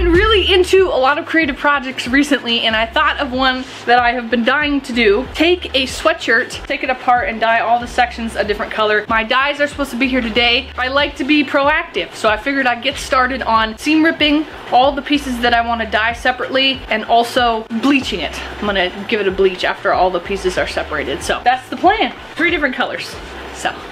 been really into a lot of creative projects recently and I thought of one that I have been dying to do. Take a sweatshirt, take it apart and dye all the sections a different color. My dyes are supposed to be here today. I like to be proactive, so I figured I'd get started on seam ripping all the pieces that I want to dye separately and also bleaching it. I'm gonna give it a bleach after all the pieces are separated. So that's the plan. Three different colors. So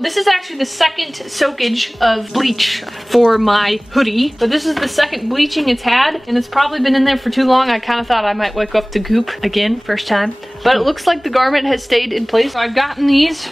this is actually the second soakage of bleach for my hoodie, but this is the second bleaching it's had, and it's probably been in there for too long. I kind of thought I might wake up to goop again, first time. But it looks like the garment has stayed in place. So I've gotten these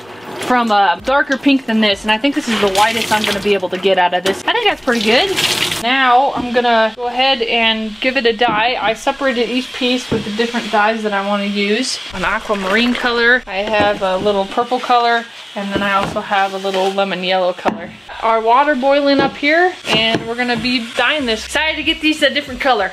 from a darker pink than this, and I think this is the whitest I'm gonna be able to get out of this. I think that's pretty good. Now I'm gonna go ahead and give it a dye. I separated each piece with the different dyes that I wanna use. An aquamarine color, I have a little purple color, and then I also have a little lemon yellow color. Our water boiling up here, and we're gonna be dyeing this. Excited to get these a different color.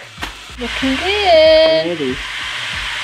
Looking good. Ready.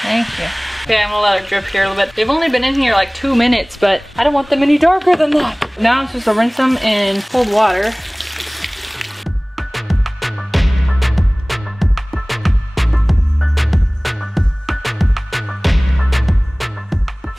Thank you. Okay, I'm gonna let it drip here a little bit. They've only been in here like two minutes, but I don't want them any darker than that. Now I'm supposed to rinse them in cold water.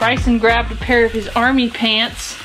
Bryson grabbed a pair of his army pants.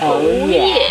Oh, oh yeah.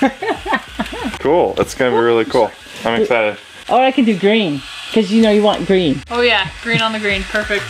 Cool. It's gonna be really cool. I'm excited. Or I can do green, because you know you want green. Oh yeah, green on the green, perfect.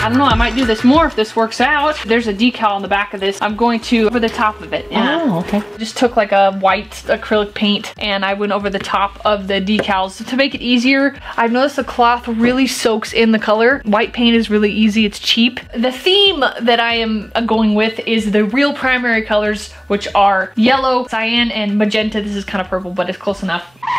I don't know, I might do this more if this works out. There's a decal on the back of this. I'm going to over the top of it. Yeah. Oh, okay. Just took like a white acrylic paint and I went over the top of the decals to make it easier. I've noticed the cloth really soaks in the color. White paint is really easy, it's cheap. The theme that I am going with is the real primary colors, which are yellow, cyan, and magenta. This is kind of purple, but it's close enough.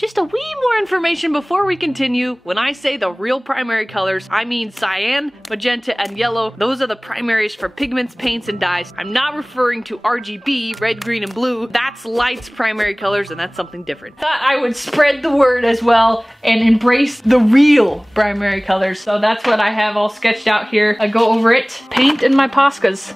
Just a wee more information before we continue. When I say the real primary colors, I mean cyan, magenta, and yellow. Those are the primaries for pigments, paints, and dyes. I'm not referring to RGB, red, green, and blue. That's light's primary colors, and that's something different. Thought I would spread the word as well and embrace the real primary colors. So that's what I have all sketched out here. I go over it, paint and my Poscas.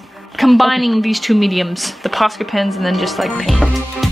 Combining these two mediums, the Posca pens and then just like paint.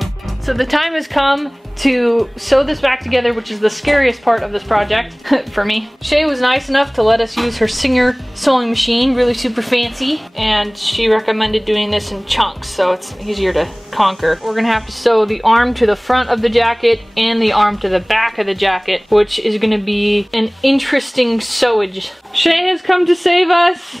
The time has come to sew this back together, which is the scariest part of this project for me. Shae was nice enough to let us use her Singer sewing machine, really super fancy, and she recommended doing this in chunks so it's easier to conquer. We're gonna have to sew the arm to the front of the jacket and the arm to the back of the jacket, which is gonna be an interesting sewage. Shae has come to save us.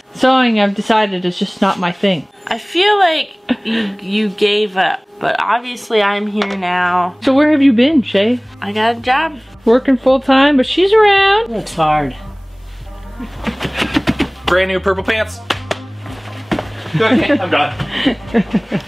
Sewing, I've decided, is just not my thing. I feel like you you gave up, but obviously I'm here now. So where have you been, Shae? I got a job. Working full time, but she's around. Looks hard. Brand new purple pants. Okay, I'm done.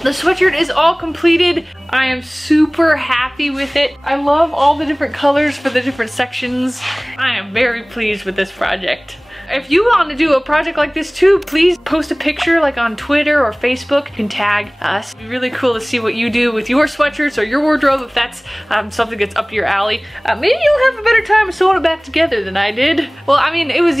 The sweatshirt is all completed. I am super happy with it. I love all the different colors for the different sections. I am very pleased with this project. If you want to do a project like this too, please post a picture like on Twitter or Facebook. You can tag us. It'd be really cool to see what you do with your sweatshirts or your wardrobe if that's um, something that's up your alley. Uh, maybe you'll have a better time sewing it back together than I did. Well, I mean, it was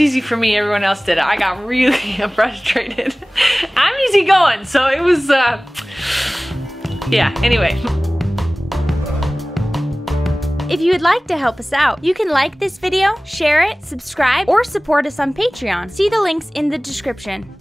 easy for me. Everyone else did it. I got really frustrated. I'm easy going, so it was, uh, yeah, anyway. If you would like to help us out, you can like this video, share it, subscribe, or support us on Patreon. See the links in the description.